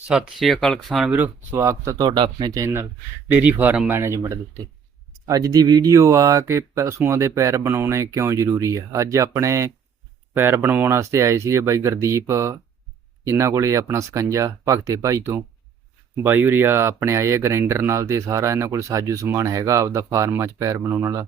ਸਤਿ ਸ਼੍ਰੀ ਅਕਾਲ ਕਿਸਾਨ ਵੀਰੋ, ਸਵਾਗਤ ਹੈ ਤੁਹਾਡਾ ਆਪਣੇ ਚੈਨਲ ਡੇਰੀ ਫਾਰਮ ਮੈਨੇਜਮੈਂਟ ਦੇ ਉੱਤੇ। ਅੱਜ ਦੀ ਵੀਡੀਓ ਆ ਕਿ ਪਸ਼ੂਆਂ ਦੇ ਪੈਰ ਬਣਾਉਣੇ ਕਿਉਂ ਜ਼ਰੂਰੀ ਆ? ਅੱਜ ਆਪਣੇ ਪੈਰ ਬਣਾਉਣ ਵਾਸਤੇ ਆਏ ਸੀਗੇ ਬਾਈ ਗੁਰਦੀਪ ਇਹਨਾਂ ਕੋਲੇ ਆਪਣਾ ਸਕੰਜਾ ਭਗਤੇ ਭਾਈ ਤੋਂ। ਬਾਈ ਹੁਰੀਆ ਆਪਣੇ ਆਏ ਆ ਗ੍ਰਾਈਂਡਰ ਨਾਲ ਤੇ ਸਾਰਾ ਇਹਨਾਂ ਕੋਲ ਸਾਜੂ ਸਮਾਨ ਹੈਗਾ, ਆਪਦਾ ਫਾਰਮਾਂ 'ਚ ਪੈਰ ਬਣਾਉਣ ਵਾਲਾ।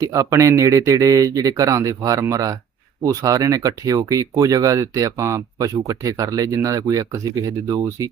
ਤੇ ਆਪਣੇ ਨੇੜੇ ਤੇੜੇ ਜਿਹੜੇ ਘਰਾਂ ਦੇ ਫਾਰਮਰ ਆ ਉਹ ਸਾਰਿਆਂ ਨੇ ਇਕੱਠੇ ਹੋ ਕੇ ਇੱਕੋ ਜਗ੍ਹਾ ਦੇ ਉੱਤੇ ਆਪਾਂ ਪਸ਼ੂ ਇਕੱਠੇ ਕਰ ਲਏ, ਜਿਨ੍ਹਾਂ ਦਾ ਕੋਈ ਇੱਕ ਸੀ, ਕਿਸੇ ਦੇ ਦੋ ਸੀ।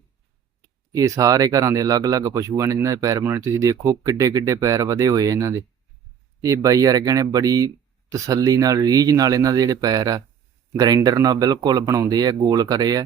ਇਹ ਸਾਰੇ ਘਰਾਂ ਦੇ ਅਲੱਗ-ਅਲੱਗ ਪਸ਼ੂ ਨੇ, ਜਿਨ੍ਹਾਂ ਦੇ ਪੈਰ ਬਣਾਉਣੇ। ਤੁਸੀਂ ਦੇਖੋ ਕਿੱਡੇ ਕਿੱਡੇ ਪੈਰ ਵਧੇ ਹੋਏ ਇਹਨਾਂ ਦੇ। ਇਹ ਬਾਈ ਵਰਗਿਆਂ ਨੇ ਬੜੀ ਤਸੱਲੀ ਨਾਲ, ਰੀਝ ਨਾਲ ਇਹਨਾਂ ਦੇ ਜਿਹੜੇ ਪੈਰ ਆ, ਗ੍ਰਾਈਂਡਰ ਨਾਲ ਬਿਲਕੁਲ ਬਣਾਉਂਦੇ ਆ, ਗੋਲ ਕਰੇ ਆ।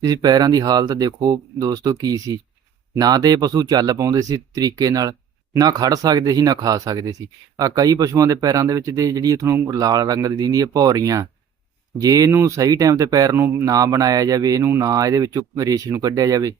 ਤੁਸੀਂ ਪੈਰਾਂ ਦੀ ਹਾਲਤ ਦੇਖੋ ਦੋਸਤੋ ਕੀ ਸੀ। ਨਾ ਤੇ ਇਹ ਪਸ਼ੂ ਚੱਲ ਪਾਉਂਦੇ ਸੀ ਤਰੀਕੇ ਨਾਲ ਨਾ ਖੜ ਸਕਦੇ ਸੀ, ਨਾ ਖਾ ਸਕਦੇ ਸੀ। ਆ ਕਈ ਪਸ਼ੂਆਂ ਦੇ ਪੈਰਾਂ ਦੇ ਵਿੱਚ ਤੇ ਜਿਹੜੀ ਤੁਹਾਨੂੰ ਲਾਲ ਰੰਗ ਦੀ ਦਿੰਦੀ ਹੈ ਭੌਰੀਆਂ, ਜੇ ਇਹਨੂੰ ਸਹੀ ਟਾਈਮ ਤੇ ਪੈਰ ਨੂੰ ਨਾ ਬਣਾਇਆ ਜਾਵੇ, ਇਹਨੂੰ ਨਾ ਇਹਦੇ ਵਿੱਚੋਂ ਰੇਸ਼ੇ ਨੂੰ ਕੱਢਿਆ ਜਾਵੇ,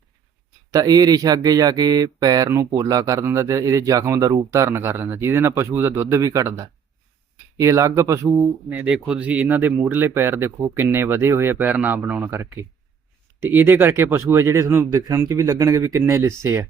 ਤਾਂ ਇਹ ਰੇਸ਼ਾ ਅੱਗੇ ਜਾ ਕੇ ਪੈਰ ਨੂੰ ਪੋਲਾ ਕਰ ਦਿੰਦਾ ਤੇ ਇਹਦੇ ਜ਼ਖਮ ਦਾ ਰੂਪ ਧਾਰਨ ਕਰ ਲੈਂਦਾ, ਜਿਹਦੇ ਨਾਲ ਪਸ਼ੂ ਦਾ ਦੁੱਧ ਵੀ ਘਟਦਾ। ਇਹ ਅਲੱਗ ਪਸ਼ੂ ਨੇ ਦੇਖੋ ਤੁਸੀਂ, ਇਹਨਾਂ ਦੇ ਮੂਹਰਲੇ ਪੈਰ ਦੇਖੋ ਕਿੰਨੇ ਵਧੇ ਹੋਏ ਆ ਪੈਰ ਨਾ ਬਣਾਉਣ ਕਰਕੇ। ਤੇ ਇਹਦੇ ਕਰਕੇ ਪਸ਼ੂ ਆ ਜਿਹੜੇ ਤੁਹਾਨੂੰ ਦਿਖਣ 'ਚ ਵੀ ਲੱਗਣਗੇ ਵੀ ਕਿੰਨੇ ਲਿੱਸੇ ਆ।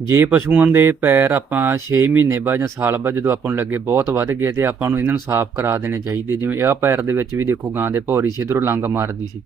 ਜੇ ਪਸ਼ੂਆਂ ਦੇ ਪੈਰ ਆਪਾਂ 6 ਮਹੀਨੇ ਬਾਅਦ ਜਾਂ ਸਾਲ ਬਾਅਦ ਜਦੋਂ ਆਪਾਂ ਨੂੰ ਲੱਗੇ ਬਹੁਤ ਵੱਧ ਗਏ ਤੇ ਆਪਾਂ ਨੂੰ ਇਹਨਾਂ ਨੂੰ ਸਾਫ਼ ਕਰਾ ਦੇਣੇ ਚਾਹੀਦੇ। ਜਿਵੇਂ ਆਹ ਪੈਰ ਦੇ ਵਿੱਚ ਵੀ ਦੇਖੋ ਗਾਂ ਦੇ ਭੌਰੀ ਸੀ ਇੱਧਰੋਂ ਲੰਗ ਮਾਰਦੀ ਸੀ।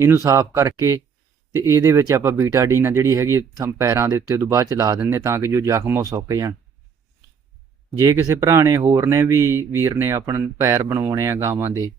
ਇਹਨੂੰ ਸਾਫ਼ ਕਰਕੇ ਤੇ ਇਹਦੇ ਵਿੱਚ ਆਪਾਂ ਬੀਟਾਡੀਨ ਆ ਜਿਹੜੀ ਹੈਗੀ ਥੰ- ਪੈਰਾਂ ਦੇ ਉੱਤੇ ਉਦੋਂ ਬਾਅਦ ਚਲਾ ਦਿੰਦੇ ਤਾਂ ਕਿ ਜੋ ਜ਼ਖਮ ਉਹ ਸੁੱਕ ਜਾਣ। ਜੇ ਕਿਸੇ ਭਰਾ ਨੇ, ਹੋਰ ਨੇ ਵੀ ਵੀਰ ਨੇ ਆਪਣੇ ਪੈਰ ਬਣਵਾਉਣੇ ਆ ਗਾਵਾਂ ਦੇ,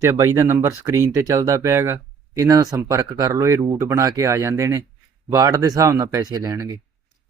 ਤੇ ਬਾਈ ਦਾ ਨੰਬਰ ਸਕਰੀਨ ਤੇ ਚੱਲਦਾ ਪਿਆ ਹੈਗਾ। ਇਹਨਾਂ ਦਾ ਸੰਪਰਕ ਕਰ ਲਓ, ਇਹ ਰੂਟ ਬਣਾ ਕੇ ਆ ਜਾਂਦੇ ਨੇ। ਵਾਰਡ ਦੇ ਹਿਸਾਬ ਨਾਲ ਪੈਸੇ ਲੈਣਗੇ।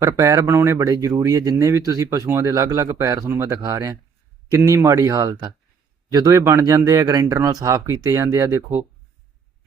ਪਰ ਪੈਰ ਬਣਾਉਣੇ ਬੜੇ ਜ਼ਰੂਰੀ ਹੈ ਜਿੰਨੇ ਵੀ ਤੁਸੀਂ ਪਸ਼ੂਆਂ ਦੇ ਅਲੱਗ-ਅਲੱਗ ਪੈਰ ਤੁਹਾਨੂੰ ਮੈਂ ਦਿਖਾ ਰਿਹਾ, ਕਿੰਨੀ ਮਾੜੀ ਹਾਲਤ ਆ। ਜਦੋਂ ਇਹ ਬਣ ਜਾਂਦੇ ਆ, ਗ੍ਰਾਈਂਡਰ ਨਾਲ ਸਾਫ਼ ਕੀਤੇ ਜਾਂਦੇ ਆ, ਦੇਖੋ,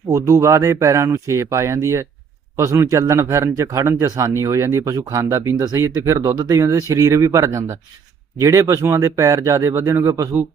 ਉਦੋਂ ਬਾਅਦ ਇਹ ਪੈਰਾਂ ਨੂੰ ਸ਼ੇਪ ਆ ਜਾਂਦੀ ਹੈ ਪਸ਼ੂ ਨੂੰ ਚੱਲਣ, ਫਿਰਨ ਚ, ਖੜਨ ਚ ਆਸਾਨੀ ਹੋ ਜਾਂਦੀ ਹੈ ਪਸ਼ੂ ਖਾਂਦਾ, ਪੀਂਦਾ ਸਹੀ ਹੈ ਤੇ ਫਿਰ ਦੁੱਧ ਤੇ ਜਾਂਦੇ ਸਰੀਰ ਵੀ ਭਰ ਜਾਂਦਾ। ਜਿਹੜੇ ਪਸ਼ੂਆਂ ਦੇ ਪੈਰ ਜ਼ਿਆਦੇ ਵਧਣਗੇ ਪਸ਼ੂ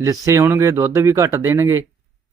ਲਿੱਸੇ ਹੋਣਗੇ, ਦੁੱਧ ਵੀ ਘੱਟ ਦੇਣਗੇ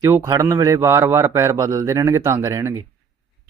ਤੇ ਉਹ ਖੜਨ ਵੇਲੇ ਵਾਰ-ਵਾਰ ਪੈਰ ਬਦਲਦੇ ਰਹਿਣਗੇ, ਤੰਗ ਰਹਿਣਗੇ।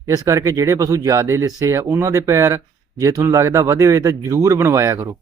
ਇਸ ਕਰਕੇ ਜਿਹੜੇ ਪਸ਼ੂ ਜ਼ਿਆਦੇ ਲਿੱਸੇ ਆ, ਉਹਨਾਂ ਦੇ ਪੈਰ ਜੇ ਤੁਹਾਨੂੰ ਲੱਗਦਾ ਵਧੇ ਹੋਏ ਤਾਂ ਜ਼ਰੂਰ ਬਣਵਾਇਆ ਕਰੋ।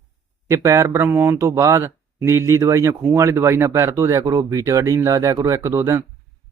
ਤੇ ਪੈਰ ਬਣਵਾਉਣ ਤੋਂ ਬਾਅਦ ਨੀਲੀ ਦਵਾਈ ਜਾਂ ਖੂਹ ਵਾਲੀ ਦਵਾਈ ਨਾਲ ਪੈਰ ਧੋ ਦਿਆ ਕਰੋ ਬੀਟਾਡੀਨ ਲਾ ਦਿਆ ਕਰੋ ਇੱਕ ਦੋ ਦਿਨ,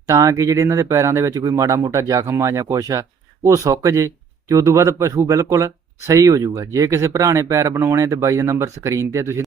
ਤਾਂ ਕਿ ਜਿਹੜੇ ਇਹਨਾਂ ਦੇ ਪੈਰਾਂ ਦੇ ਵਿੱਚ ਕੋਈ ਮਾੜਾ ਮੋਟਾ ਜ਼ਖਮ ਆ ਜਾਂ ਕੁਛ ਆ, ਉਹ ਸੁੱਕ ਜੇ ਤੇ ਤੋਂ ਬਾਅਦ ਪਸ਼ੂ ਬਿਲਕੁਲ ਸਹੀ ਹੋ ਜਾਊਗਾ। ਜੇ ਕਿਸੇ ਭਰਾ ਨੇ ਪੈਰ ਬਣਾਉਣੇ ਤੇ ਬਾਈ ਦਾ ਨੰਬਰ ਸਕਰੀਨ ਤੇ ਤੁਸੀਂ